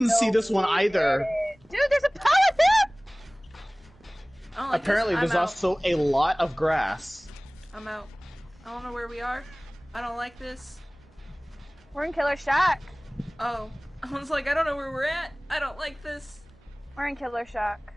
didn't see this one either. Dude, there's a pallet there! Like Apparently, there's out. also a lot of grass. I'm out. I don't know where we are. I don't like this. We're in Killer Shack. Oh. I was like, I don't know where we're at. I don't like this. We're in Killer Shack.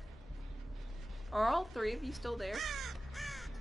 Are all three of you still there?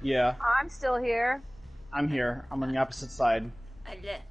Yeah, I'm still here. I'm here. I'm on the opposite side. I left.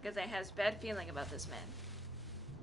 Because I has bad feeling about this man.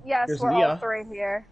Yes, Here's we're all three here.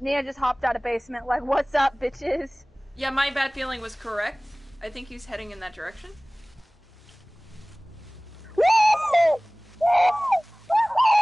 Nia just hopped out of basement like, what's up, bitches? Yeah, my bad feeling was correct. I think he's heading in that direction.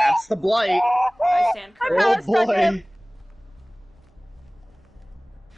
That's the blight. I stand I corrected. Oh Pallet stunned him. boy.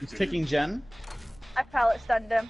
He's taking Jen. I pallet stunned him.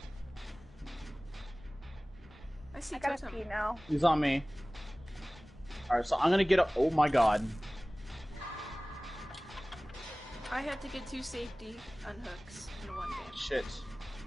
I see I gotta Totem. pee now. He's on me. Alright, so I'm gonna get a. Oh my god. I had to get two safety unhooks in one game. Shit.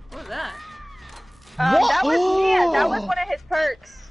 What was that? Um, What? that was Nia. That Oh! was one of his perks.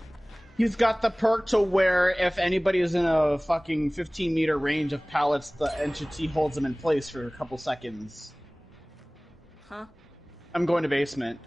He's got the perk to where if anybody is in a fucking 15 meter range of pallets, the entity holds them in place for a couple seconds. Huh? I'm going to basement.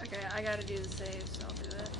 Okay, I gotta do the save, so I'll do that.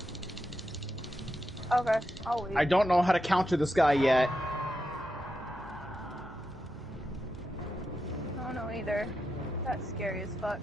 Okay, I'll leave. I don't know how to counter this guy yet. I don't know either. That's scary as fuck.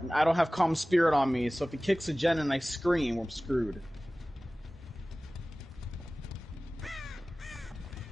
And I don't have calm spirit on me, so if he kicks a gen and I scream, we're screwed.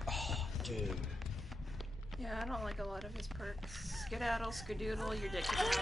Oh, dude. Yeah, I don't like a lot of his perks. Skedaddle, skadoodle, your dick is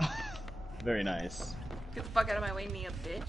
out. Very nice. Get the fuck out of my way, Mia, bitch.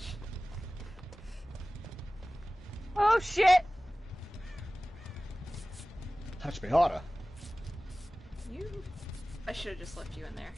Oh shit! Touch me harder. You. I should have just left you in there.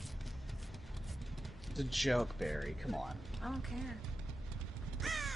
It's a joke, Barry. Come on. I don't care.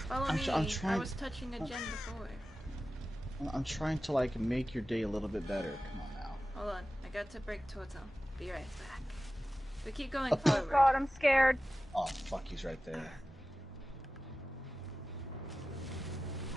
Follow I'm me. I'm I was touching a oh. gen before. I'm- I'm trying to like make your day a little bit better. Come on now. Hold on. I got to break totem. Be right back. We keep going Oh forward. Oh, god, I'm scared. Oh fuck, he's right there.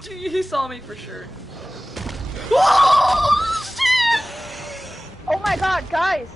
he saw me for sure. Oh my god, guys!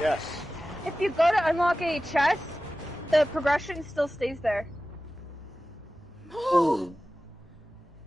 Yes. If you go to unlock a chest, the progression still stays there. Oh.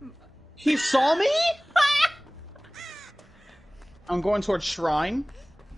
He saw me? I'm going towards shrine.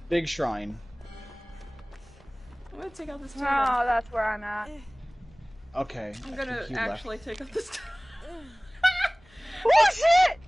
Big shrine. I'm gonna take out this totem. Oh, that's where I'm at. Okay. I'm gonna think he left. actually take out this. Oh shit!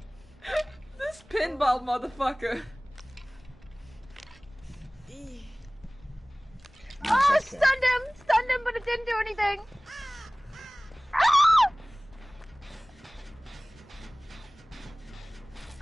this pinball motherfucker. Oh, Okay. stunned him! Stunned him, but it didn't do anything! Ah!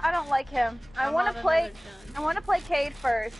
I don't like him. I I'm want on to play. I want to play Cade first.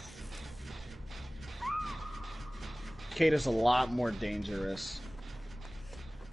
Kate is a lot more dangerous.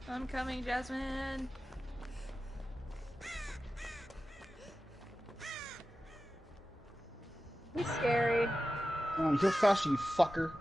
I'm coming, Jasmine. He's scary. Come on, heal faster, you fucker.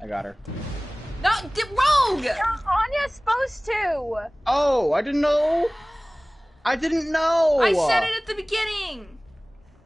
I got her. No, di- rogue. Anya's supposed to. Oh, I didn't know. I didn't know. I said it at the beginning.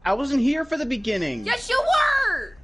I wasn't here for the beginning. Yes, you were.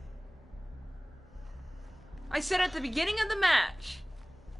I said at the beginning of the match,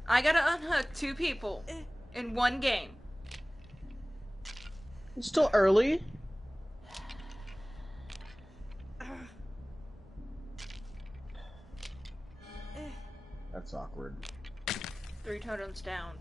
I gotta unhook two people in one game. It's still early. That's awkward. Three totems down.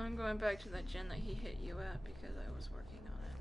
I'm going back to that gen that he hit you at because I was working on it.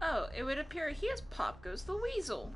Oh, it would appear he has Pop Goes the Weasel.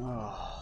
Oh.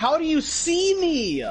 How do you see me?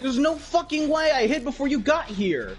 There's no fucking way I hid before you got here.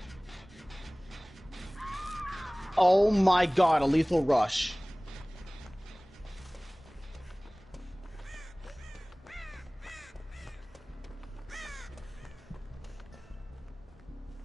Oh my god, a lethal rush.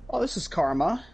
Oh, this is karma.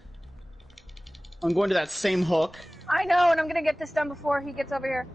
I'm going to that same hook. I know, and I'm gonna get this done before he gets over here.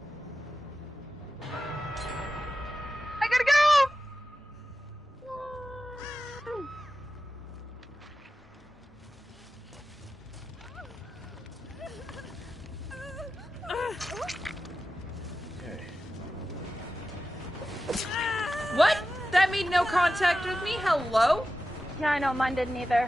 Didn't either.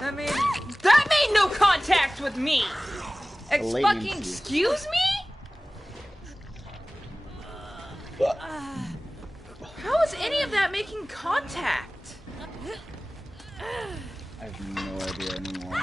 That made that made no contact with me. Ex- fucking excuse me? How is any of that making contact? I have no idea anymore.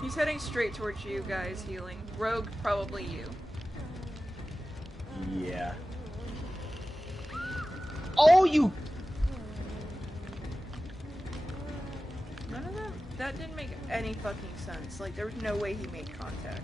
He's heading straight towards you guys, healing. Rogue, probably you. Yeah. Oh, you. None of them. That didn't make any fucking sense. Like there was no way he made contact.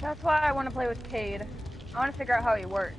That's why I want to play with Cade. I want to figure out how he works.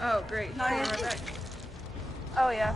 Oh great, he's coming right back. Oh, yeah.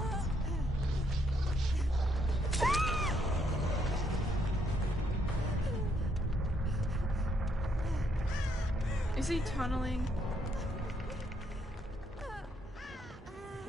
He tunneling?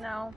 No.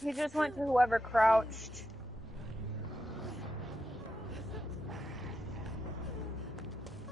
He just went to whoever crouched.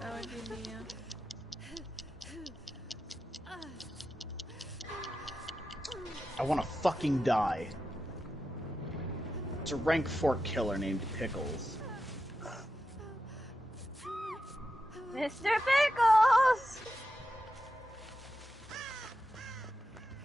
That would be Mia. I want to fucking die. It's a rank 4 killer named Pickles. Mr. Pickles!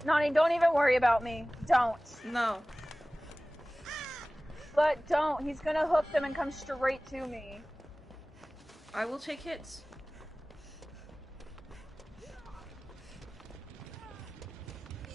Nani, don't even worry about me. Don't. No. But don't. He's gonna hook them and come straight to me. I will take hits.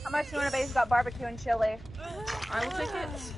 How much you want to base got barbecue and chili? I will take hits.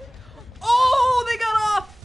Oh, they got off!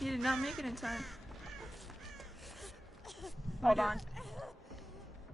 He did not make it in time. Hold on.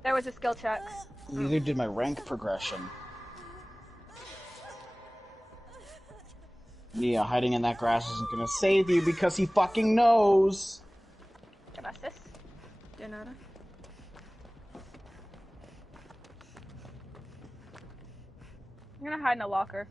There was a skill check. Neither did my rank progression. Mia, hiding in that grass isn't gonna save you because he fucking knows. Gracias. De nada. I'm gonna hide in a locker.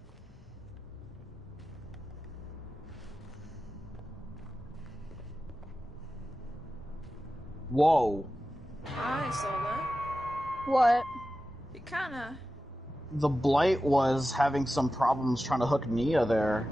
Whoa. I saw that. What? It kinda. The Blight was having some problems trying to hook Nia there.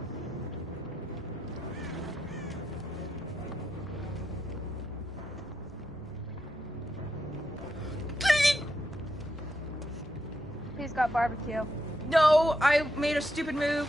He's got barbecue. No, I made a stupid move.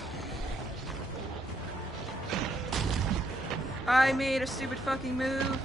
I made a stupid fucking move.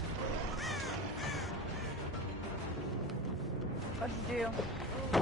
What'd you do?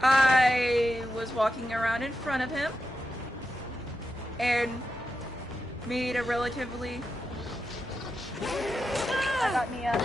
I was walking around in front of him and made a relatively I got Mia.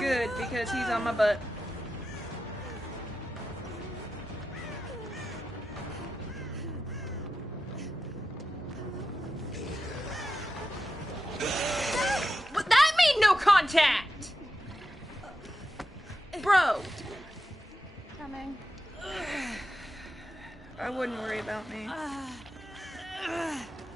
good because he's on my butt.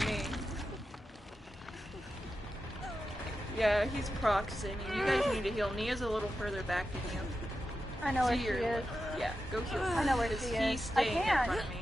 Me. Yeah, he's proxing. You guys need to heal. Nia's a little further back than you. I know where To she is. Yeah, go heal. I know where she he's is. I staying in can't. front of me.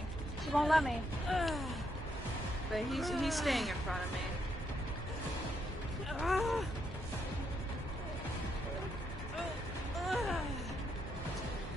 She won't let me. But he's he's staying in front of me.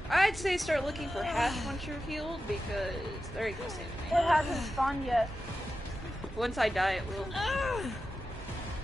I'd say start looking for Hatch once you're healed because there you go, save It hasn't spawned yet. Once I die, it will.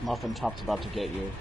Muffin Top's about to get you.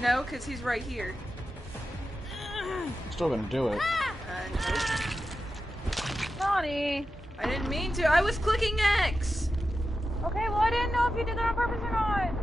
No, because he's right here. I'm Still gonna do it. Uh, nope. I didn't mean to. I was clicking X. Okay, well I didn't know if you did that on purpose or not.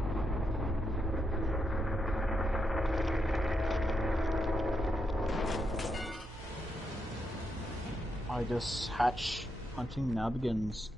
I just hatch hunting now begins.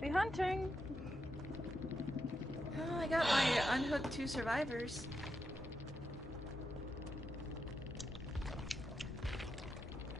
Happy hunting. Oh, I got my unhooked two survivors.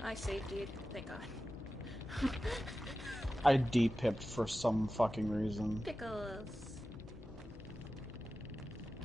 I saved dude. Thank God. I depipped for some fucking reason. Pickles.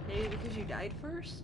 Maybe because you died first?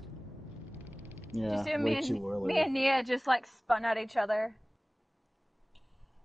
Yeah, you see way me and, too early. me and Nia just like spun at each other.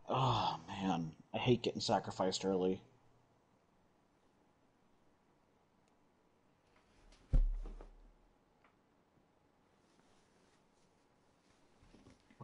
Oh man, I hate getting sacrificed early.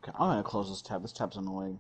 Okay, I'm gonna close this tab. This tab's annoying.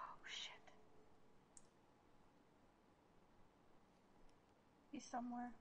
Oh shit. He's somewhere.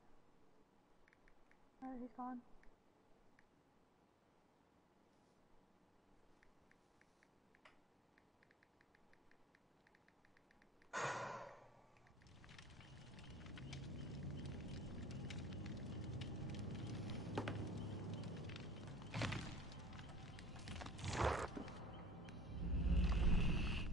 Where he's gone?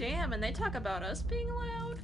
Damn, and they talk about us being loud?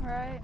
Right.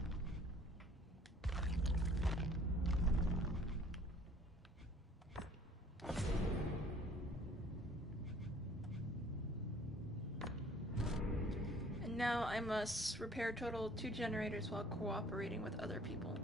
And now I must repair total two generators while cooperating with other people.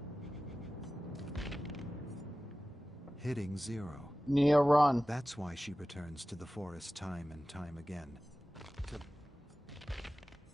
Hitting zero. Nia, run. That's why she returns to the forest time and time again.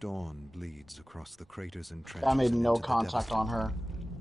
To... Dawn bleeds across the craters and trenches. I made no contact on her.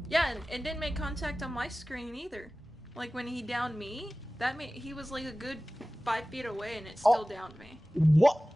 Yeah, and it didn't make contact on my screen either. Like when he downed me, that made he was like a good five feet away, and it still Oh. downed me. What?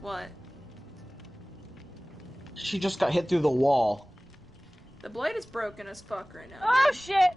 What? She just got hit through the wall. The blade is broken as fuck right now. Oh shit!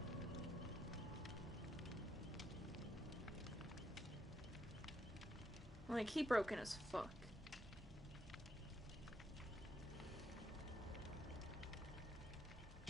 Like he broken as fuck.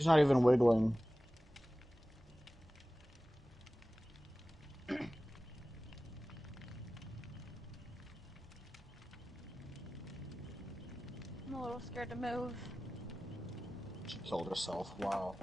She's not even wiggling. I'm a little scared to move. She killed herself. Wow.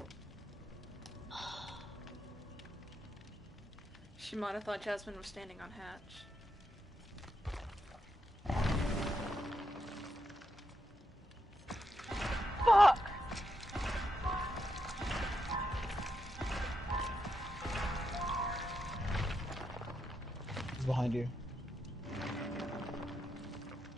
She might have thought Jasmine was standing on hatch.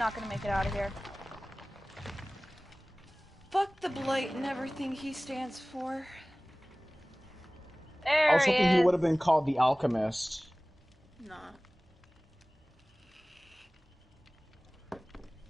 Not gonna make it out of here. Fuck the blight and everything he stands for. There I was he hoping he would have been called the Alchemist. Nah.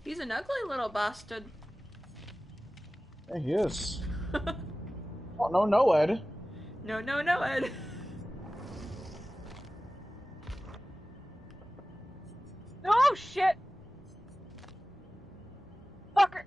He's an ugly little bastard. Yeah, he is. Oh, no, no, Ed. no, no, no, Ed. Oh shit! Fucker!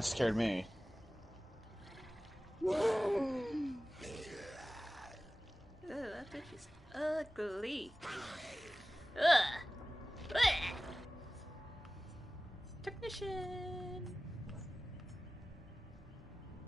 That scared me. Ugh, that bitch is ugly. Ugh. Technician.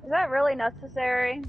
Is that really necessary?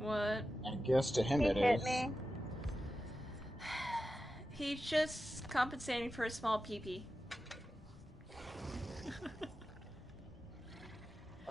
What? I guess to him He it hit is. me. He's just compensating for a small peepee.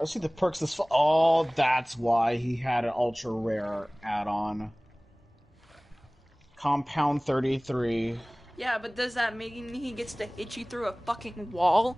I see the perks this. Fu- oh, that's why he had an ultra rare add-on. Compound thirty-three. Yeah, but does that mean he gets to hit you through a fucking wall?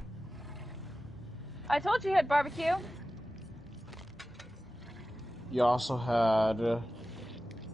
I told you he had barbecue. You also had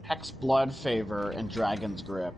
Hex Blood Favor and Dragon's Grip,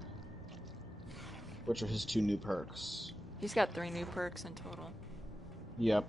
which are his two new perks. He's got three new perks in total. Yep.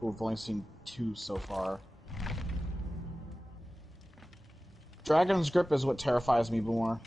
We've only seen two so far. Dragon's Grip is what terrifies me more.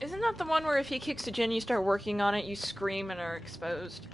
Isn't that the one where if he kicks a gen, you start working on it, you scream and are exposed?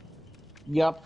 Yep.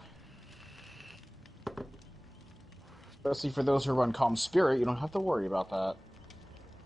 Especially for those who run Calm Spirit, you don't have to worry about that.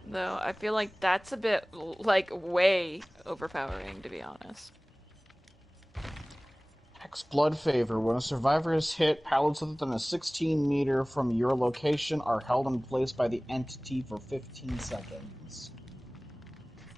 Though I feel like that's a bit like way overpowering, to be honest. Hex Blood Favor. When a survivor is hit, pallets within a 16 meter from your location are held in place by the entity for 15 seconds.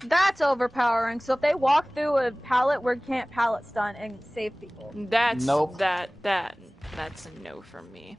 That's overpowering. So if they walk through a pallet, we can't pallet stun and save people. That's Nope. that that that's a no from me.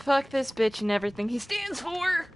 Fuck this bitch and everything he stands for.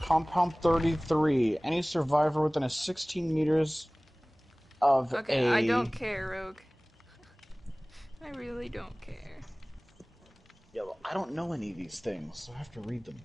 Compound 33. Any survivor within a 16 meters of Okay, a. I don't care, Rogue. I really don't care. Yeah, well, I don't know any of these things, so I have to read them.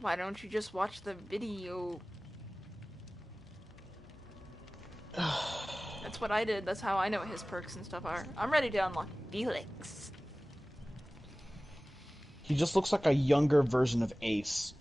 Why don't you just watch the video? That's what I did. That's how I know what his perks and stuff are. I'm ready to unlock Felix. He just looks like a younger version of Ace.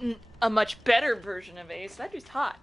N- A much better version of Ace. That dude's hot.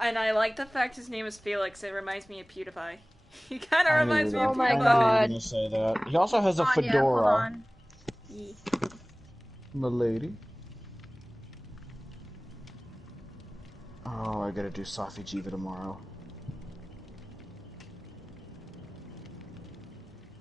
And I like the fact his name is Felix. It reminds me of PewDiePie. He kind of reminds me of were- Oh my I knew PewDiePie. you were God. gonna say that. He also has a Anya, fedora. on. Milady. Oh, I gotta do Safi'jiiva tomorrow.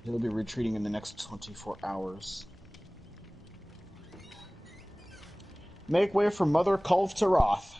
He'll be retreating in the next 24 hours. Make way for Mother Kulve Taroth.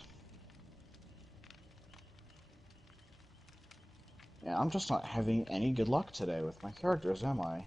Yeah, I'm just not having any good luck today with my characters, am I?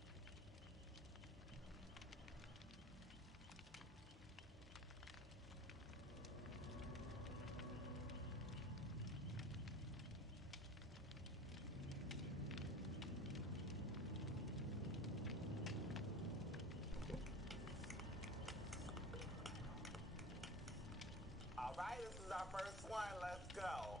Our first one. Let's go.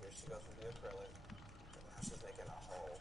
Here she goes with the acrylic. Now she's making a hole.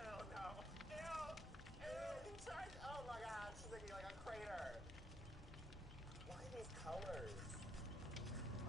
Oh no. Ew. Ew. Tried. Oh my god. She's making like a crater. Why these colors?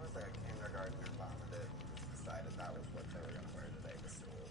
I was like a kindergartner vomited and just decided that was what they were gonna wear today to school.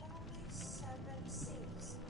Only seven seats.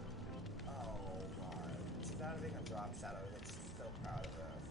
Oh my. She's not even a drop shadow, but she's so proud of us.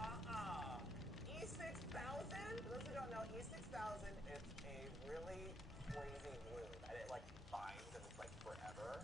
Uh-uh. E6000? For those who don't know, E6000 is a really crazy glue that it like binds and it's like forever.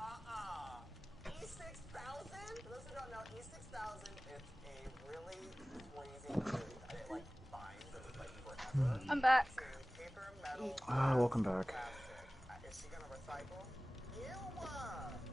Uh-uh. E6000? For those who don't know, E6000 is a really crazy glue that it like binds and it's like forever. I'm back. Ah, welcome back. plastic. Is she gonna recycle? You,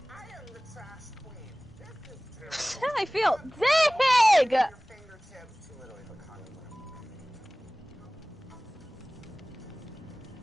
I am the trash queen. This is terrible. I feel big! Your fingertips too literally for condoms.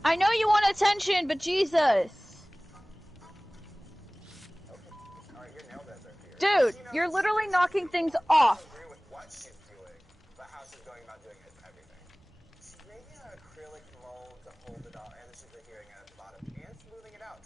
I know you want attention, but Jesus. Okay. Alright, your nail beds are here. Dude, you're literally knocking things off. don't agree with what she's doing, but how she's going about doing it is everything. She's making an acrylic mold to hold it all, and she's adhering it at the bottom, and smoothing it out.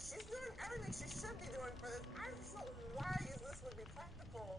Doing everything she should be doing for this. I don't know why is this would be practical.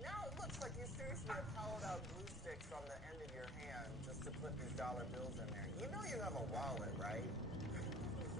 Now it looks like you seriously have hollowed out glue sticks from the end of your hand just to put these dollar bills in there. You know you have a wallet, right?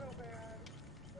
so bad.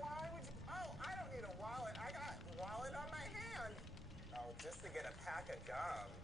Why would you? Oh, I don't need a wallet. I got wallet on my hand. Oh, just to get a pack of gum.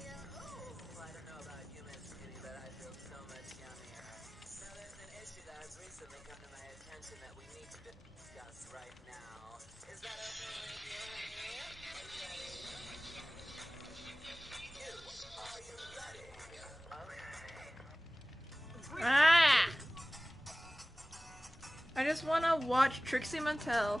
Just want to watch Trixie Mattel,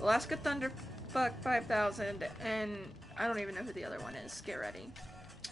Alaska Thunderfuck 5000, and I don't even know who the other one is. Get ready.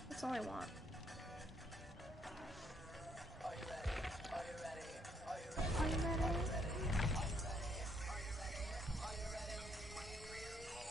That's all I want.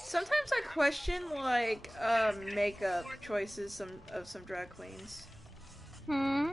Sometimes I question like um, makeup choices some of some drag queens Hmm?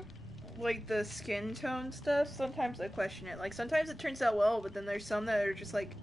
Like the skin tone stuff, sometimes I question it. Like sometimes it turns out well, but then there's some that are just like,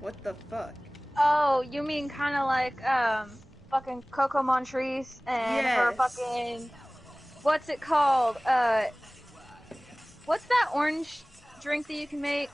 what the fuck? Oh, you mean kind of like, um, fucking Coco Montrese and her fucking. What's it called? Uh. What's that orange drink that you can make?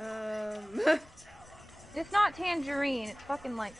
Um, It's not tangerine, it's fucking like.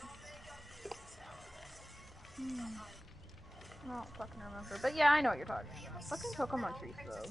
Hmm. I don't fucking remember. But yeah, I know what you're talking about. Fucking Pokemon Montrese, though.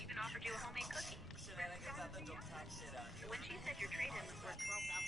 Even offered you a homemade cookie. When she said your trade-in was worth twelve.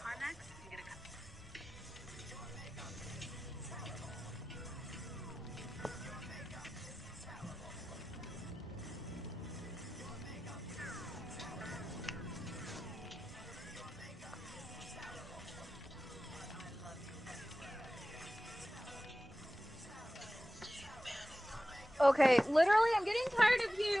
Okay, literally, I'm getting tired of you!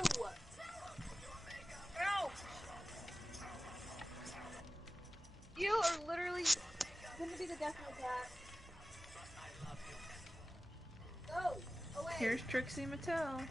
You are literally gonna be the death of. Go! Oh, Away! Oh, here's Trixie Mattel.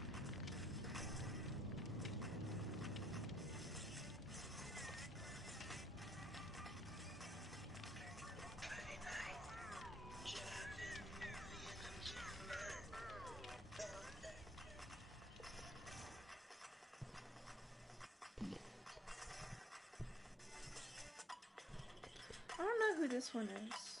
This one is.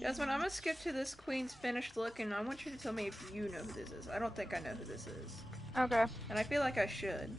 Jasmine, I'm gonna skip to this queen's finished look, and I want you to tell me if you know who this is. I don't think I know who this is, Okay. and I feel like I should.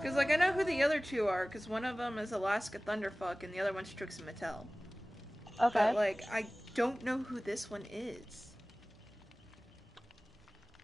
Because, like, I know who the other two are, because one of them is Alaska Thunderfuck, and the other one's Trixie Mattel. Okay. But, like, I don't know who this one is.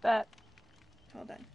But Hold on.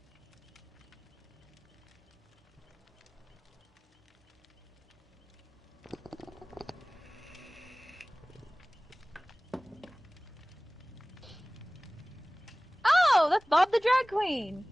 oh, that's Bob the drag queen.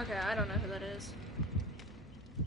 Okay, I don't know who that is.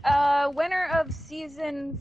Uh, winner of season.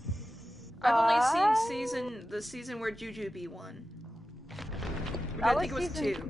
I've only seen season the season where Jujubee won. That I think it was two.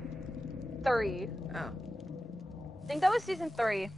three. Oh. I think that was season three.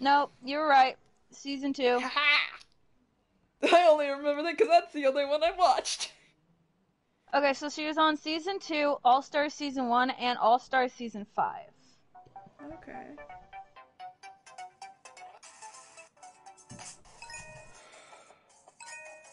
Nope, you're right. Season two. I only remember that because that's the only one I watched. Okay, so she was on season two, All Star season one, and All Star season five. Okay.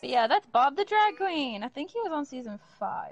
But yeah, that's Bob the Drag Queen. I think he was on season five.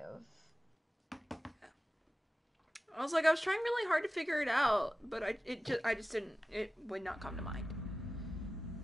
I was like, I was trying really hard to figure it out, but I it just I just didn't. It would not come to mind.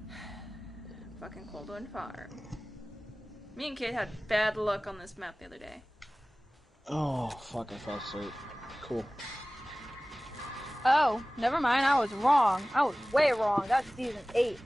Fucking cold and fire. Me and Kate had bad luck on this map the other day. Oh, fuck, I fell asleep. Cool. Oh, never mind. I was wrong. I was way wrong. That's season eight.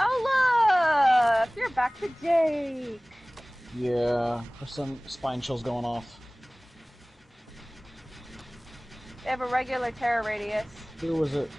Oh look! You're back to Jake. Yeah, there's some spine chills going off. They have a regular terror radius. Who was it?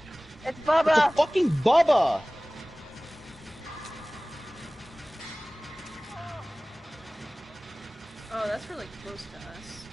It's It's Bubba. a fucking Bubba! Oh, that's really close to us.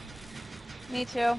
Me too.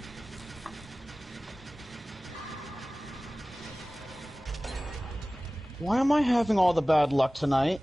Why am I having all the bad luck tonight?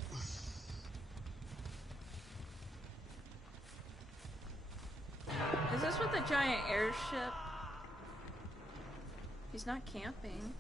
He's not camping.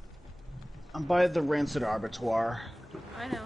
I'm by the Rancid Abattoir. I know.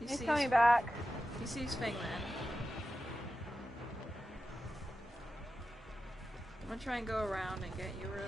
He He's sees, coming back. He sees Fangman. I'm gonna try and go around and get you, Rude.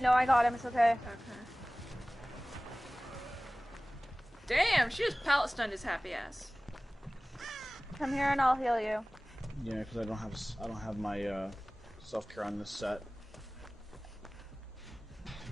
No, I got him. It's okay. Okay. Damn, she just pallet stunned his happy ass. Come here and I'll heal you. Yeah, because I don't have I don't have my uh, self care on this set.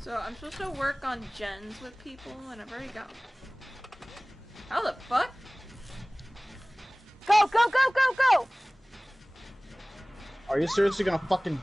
So I'm supposed to work on gens with people, and I've already got. How the fuck? Go, go, go, go, go! Are you seriously gonna fucking?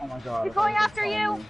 Oh my god! He's going after you. me.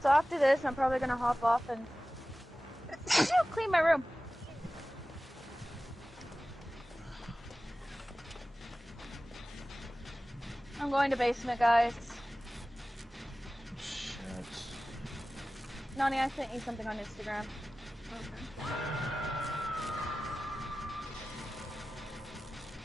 So after this, I'm probably gonna hop off and clean my room. Going to basement, guys. Shit. Nani, I sent you something on Instagram.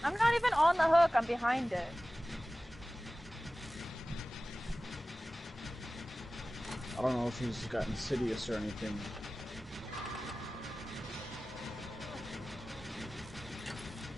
I'm not even on the hook. I'm behind it. I don't know if he's got insidious or anything.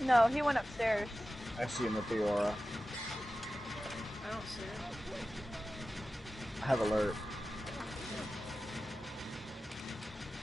No, he went upstairs. I see him with the aura. I don't see it. I have alert.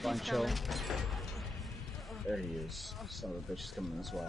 Fun There he is. Oh. Son of a bitch is coming this way.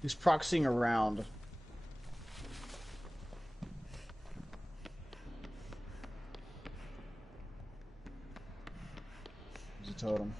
He's proxying around. There's a totem.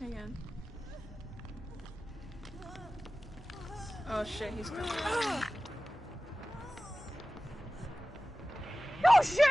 Hang on. Oh shit, he's coming. Oh shit!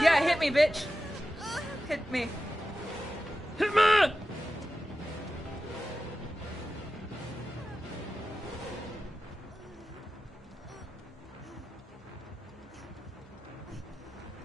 Yeah, hit me, bitch. Hit me. Hit me!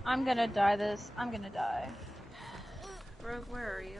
I'm gonna die this. I'm gonna die. Rogue, where are you?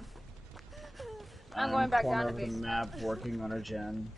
I'm going back down to of the map, working on our gen.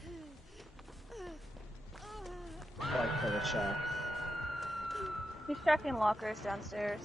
Like for the check. He's checking lockers downstairs.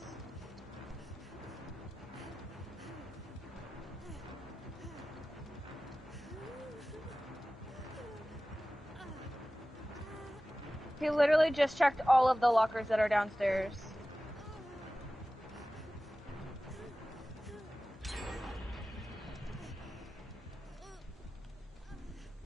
He literally just checked all of the lockers that are downstairs.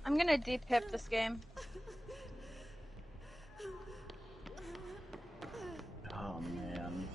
I'm gonna depip this game. Oh man.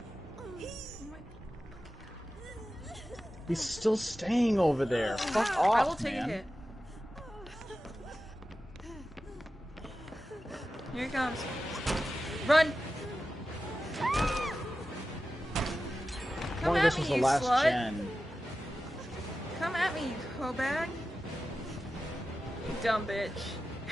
He's still staying over there. Fuck off, I will take man. a hit. Here he comes. Run! Come at this me, was the you last slut! gen. Come at me, you hoe bag! You dumb bitch.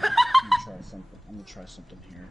I'm gonna try something. I'm gonna try something here.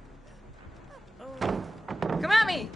Oh. Come at me!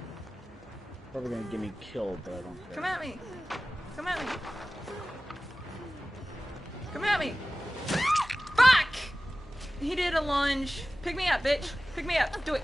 Probably gonna get me killed, but I don't care. Come at me! Come at me! Come at me! Fuck! He did a lunge. Pick me up, bitch. Pick me up. Do it.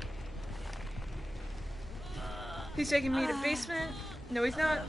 He's taking me to basement. No, he's not.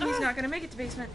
He's not gonna make it to basement.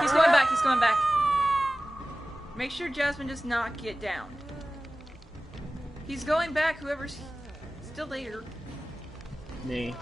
He's going back. He's going back. Make sure Jasmine does not get down. He's going back. Whoever's still there. Me.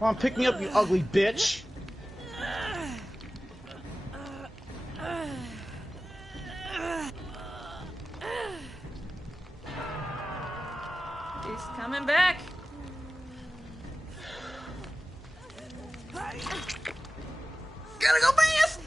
Come on, pick me up, you ugly bitch! He's coming back. Gotta go fast.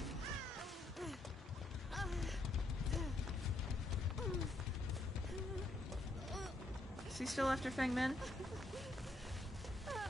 Is he still after Feng Min?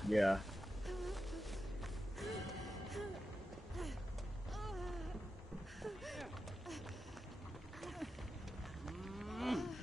Yeah.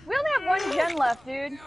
We only have one gen left, dude.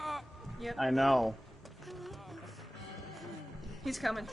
Yep, I know. he's coming.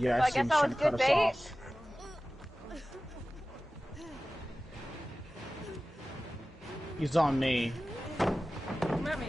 Yeah, So I I guess that was to good bait? He's on me. Come at me.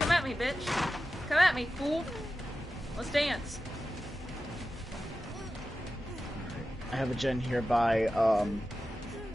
Come at me, bitch. Come at me, fool. Let's dance. I have a gen here by um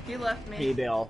He left me. hay bale.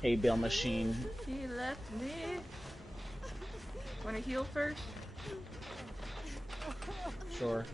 Hay bale machine. He left me. Wanna heal first? Sure.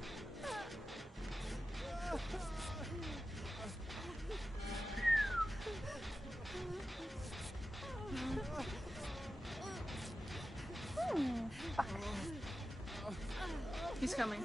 He's coming.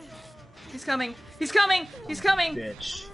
He's coming. He's coming. He's coming. Bitch.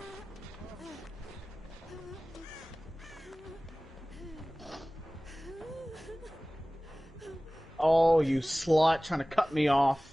Oh, you slut trying to cut me off.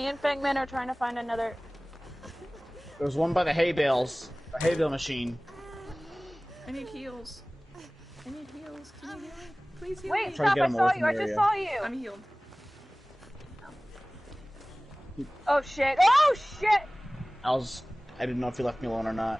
Me and Fangman are trying to find another. There's one by the hay bales. The hay bale machine. I need heals. I need heals. Can you heal me? Please heal Wait, me. Try stop! I saw you. I just saw you. I'm healed. Oh shit! Oh shit! I was. I didn't know if you left me alone or not.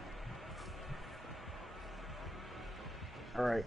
Alright.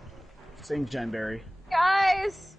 Same Genberry. Guys!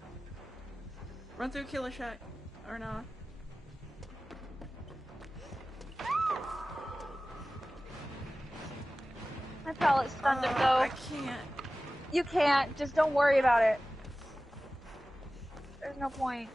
Run through Killer Shack. Or not. My pallet's thunder Uh, though. I can't. You can't. Just don't worry about it. There's no point.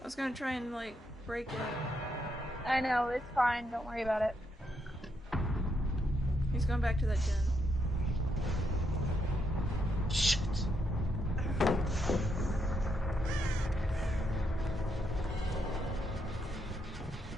I was gonna try and like break it. I know, it's fine. Don't worry about it. He's going back to that gym. shit.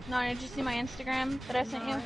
Nana, did you see my Instagram that I sent No, you? I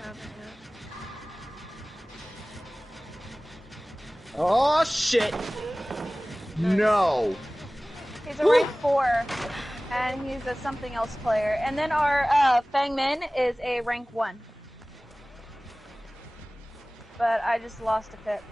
Oh shit! No. He's a rank four, and he's a something else player. And then our uh, Fang Min is a rank one. But I just lost a pit.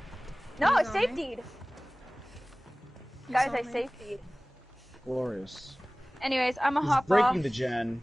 No, I He's on safetied. Guys, I me. safetied. Glorious. Anyways, I'm a He's hop breaking off. the gen.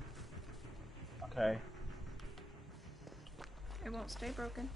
Okay. It won't stay broken.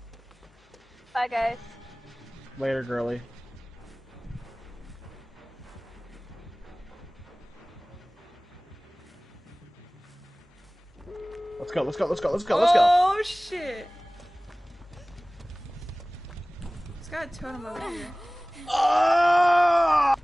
Bye, guys. Later, girly. Let's go, let's go, let's go, let's go, let's go. Oh shit! It's got a totem over here. Ah!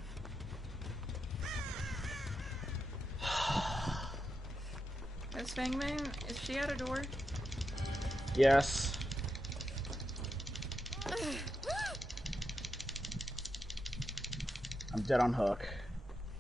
Is Fangman, is she at a door? Yes. I'm dead on hook.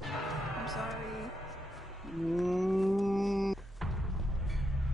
I'm sorry. Mm,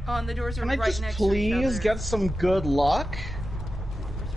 Oh, and the doors are Can I right just next please to each other. get some good luck?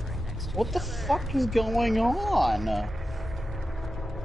Right What the other. fuck is going on?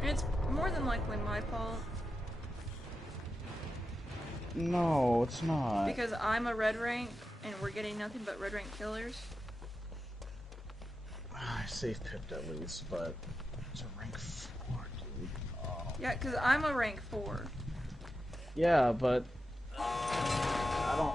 It's more than likely my fault No, it's not. because I'm a red rank and we're getting nothing but red rank killers. I safe pipped at least, but it's a rank. Yeah, because I'm a rank four. Yeah, but I don't.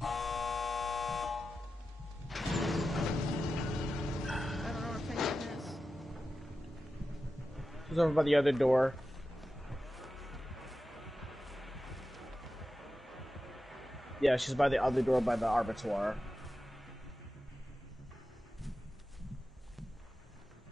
I don't know what Fangman is. She's over by the other door. Yeah, she's by the other door by the arbiter.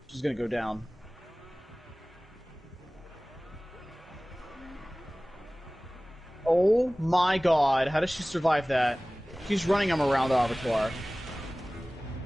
She's gonna go down. Oh my god, how does she survive that? She's running him around the arbiter.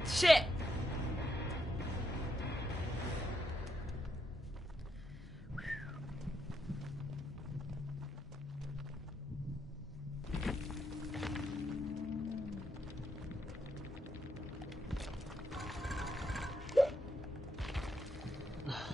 Shit!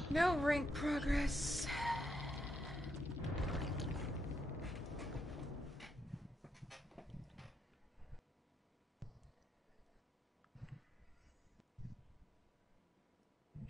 No rank progress.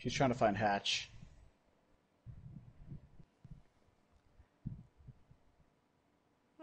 She's trying to find Hatch.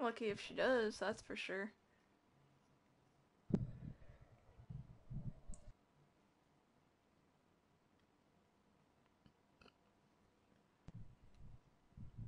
Lucky if she does, that's for sure.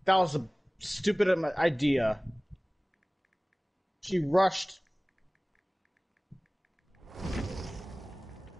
That was a stupid idea. She rushed.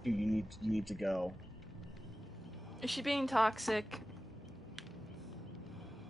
You you need you need to go. Is she being toxic?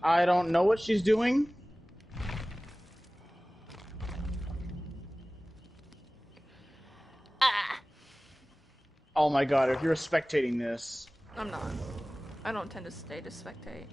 I don't know what she's doing. Ah. Oh my god, if you're spectating this, I'm not. I don't tend to stay to spectate.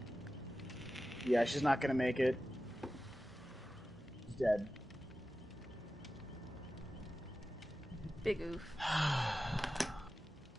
yeah, she's not gonna make it. She's dead. Big oof.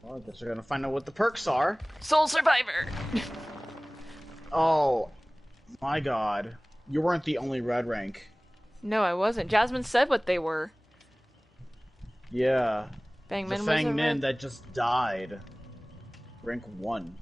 Well, I guess we're gonna find out what the perks are. Sole Survivor! Oh my god. You weren't the only red rank. no, I wasn't. Jasmine said what they were. Yeah. Bang The Min was Fang a Min red- that just died. Rank 1.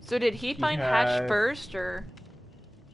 So did he find Hatch had- first, or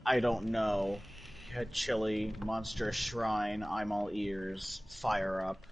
I don't know. You had Chili, Monster Shrine, I'm all ears, Fire Up,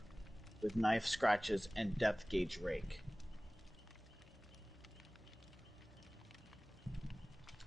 with Knife Scratches, and depth Gauge Rake.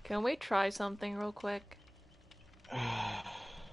can we try something real quick?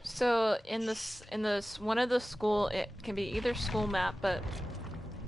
So in this in this one of the school, it can be either school map, but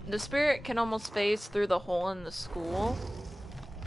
the spirit can almost phase through the hole in the school,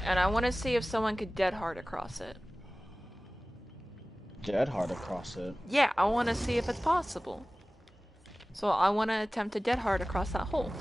and I want to see if someone could dead hard across it. Dead hard across it. Yeah, I want to see if it's possible. So I want to attempt a dead hard across that hole.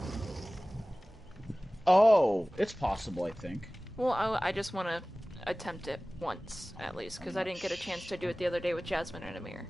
Oh, it's possible. I think. Well, I, I just want to attempt it once at least because I didn't get a chance to do it the other day with Jasmine and Amir.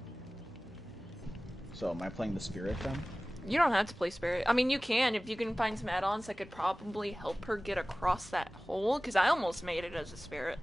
So am I playing the spirit then? You don't have to play Spirit. I mean, you can if you can find some add-ons that could probably help her get across that hole. Because I almost made it as a Spirit.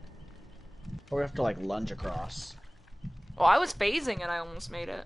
Or we have to like lunge across. Well, I was phasing and I almost made it.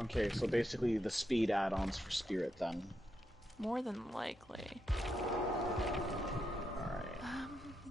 Okay, so basically the speed add-ons for spirit then. More than likely. Alright.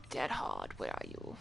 Dead hard, where are you?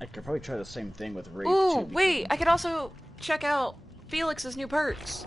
I could probably try the same thing with Wraith Ooh, too. wait! I could also check out Felix's new perks.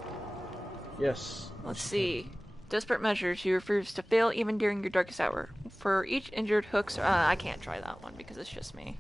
Yes. Let's see. Desperate measures. You refuse to fail even during your darkest hour. For each injured hooks, uh, I can't try that one because it's just me.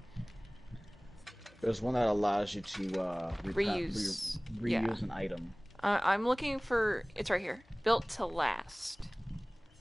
There's one that allows you to uh, Reuse. re- Yeah. an item. Uh, I'm looking for. It's right here. Built to last.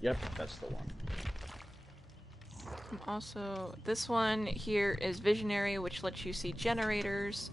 Yep, that's the one. Also, this one here is Visionary, which lets you see generators.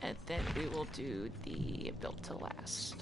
And then we will do the Built to Last.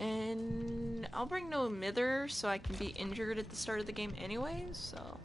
And I'll bring no Mither so I can be injured at the start of the game anyways, so.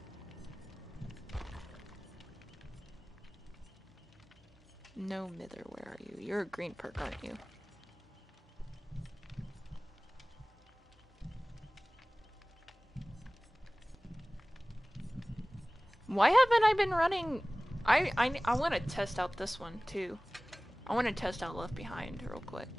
No Mither, where are you? You're a green perk, aren't you? Why haven't I been running? I I, I want to test out this one too. I want to test out Left Behind real quick.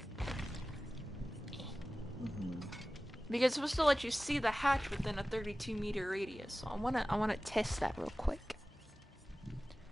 Because it's supposed to let you see the hatch within a 32 meter radius. So I wanna I wanna test that real quick.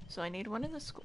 So I need one in the school.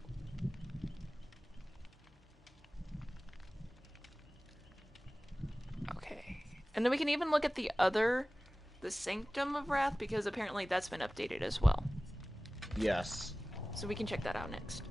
Okay. And then we can even look at the other the Sanctum of Wrath because apparently that's been updated as well. Yes. So we can check that out next.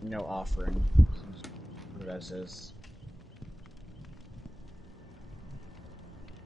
No offering. What as is.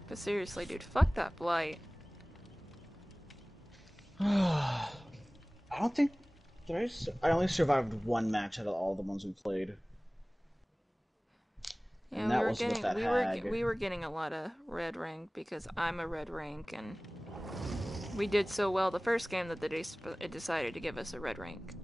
But seriously, dude, fuck that blight. I don't think. Did I? s- I only survived one match out of all the ones we played. Yeah, And we were getting we were hag. we were getting a lot of red rank because I'm a red rank and we did so well the first game that they it decided to give us a red rank.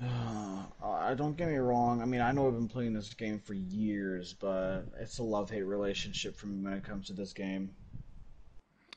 Uh, don't get me wrong. I mean, I know I've been playing this game for years, but it's a love-hate relationship for me when it comes to this game.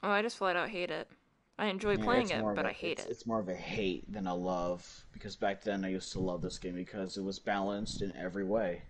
Oh, I just flat out hate it. I enjoy Yeah, playing it, but a- I hate it's, it. It's more of a hate than a love because back then I used to love this game because it was balanced in every way.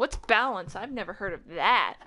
What's balance? I've never heard of that.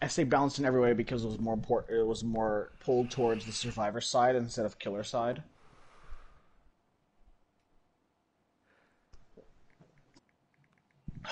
I say balanced in every way because it was more it was more pulled towards the survivor side instead of killer side.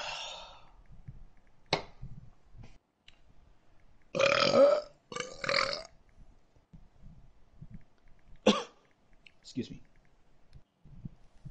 Excuse me.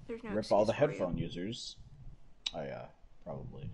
There's no Rip all the excuse for you. headphone users. Oh yeah, probably.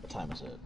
What time is it?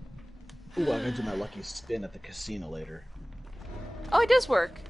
Ooh, I'm gonna do my lucky spin at the casino later. Oh, it does work.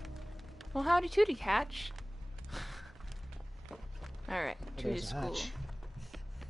Well, howdy tooty, Hatch. Alright, to the school. hatch.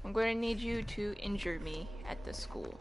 I'm going to need you to injure me at the school.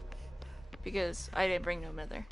Because I didn't bring No Mither.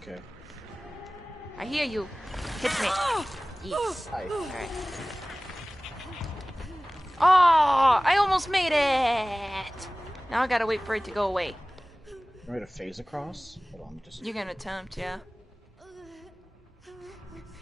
Okay. I hear you. Hit me. Yes. Hi. Alright. Oh, I almost made it! Now I gotta wait for it to go away. Ready to phase across? Hold on, just. You can attempt, yeah.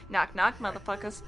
Knock knock, motherfuckers.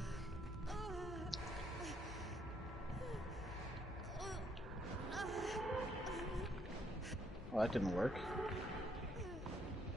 Oh, that didn't work.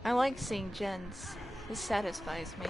I like seeing gens. This satisfies me.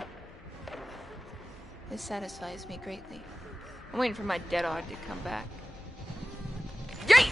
This satisfies me greatly. I'm waiting for my dead hard to come back. Yay!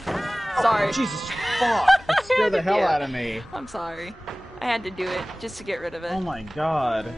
Sorry. Jesus fuck! That scared the hell out of me. I'm sorry. I had to do it just to get rid of it. Oh my god.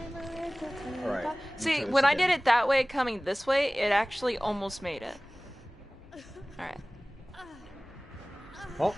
Alright. See, when I did it that way, coming this way, it actually almost made it. Alright. Well,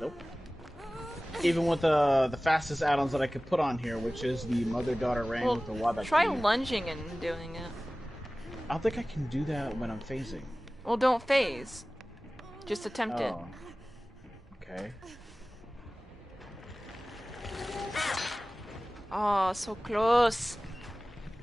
nope. Even with the the fastest add-ons that I could put on here, which is the mother-daughter ring Well, with the Wabat. try key, lunging and doing it. I don't think I can do that when I'm phasing. Well, don't phase. Just attempt it. Oh. Okay. Oh, so close.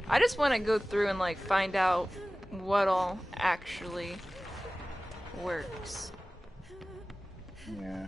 I just want to go through and like find out what all actually works. Yeah.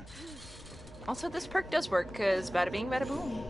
Also, this perk does work because bada bing, bada boom.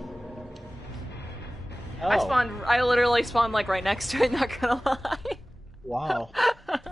Oh. I spawned. I literally spawned like right next to it. Not gonna lie. Wow. What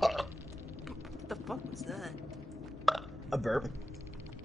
the fuck was that? A burp.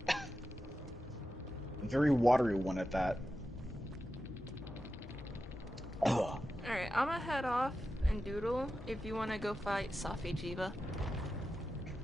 A very watery one at that. All right, I'm gonna head off and doodle. If you want to go fight Safi'jiiva.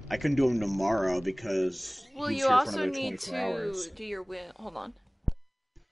I couldn't do them tomorrow because. Well, he's you here also another need to hours. do your win. Hold on.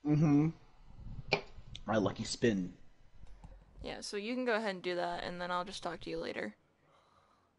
Mm-hmm. My lucky spin. Yeah, so you can go ahead and do that, and then I'll just talk to you later.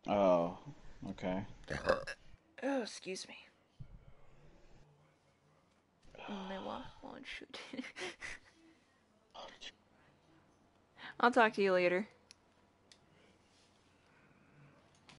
Oh. Okay. Oh, excuse me. Mewa won't shoot. I'll talk to you later.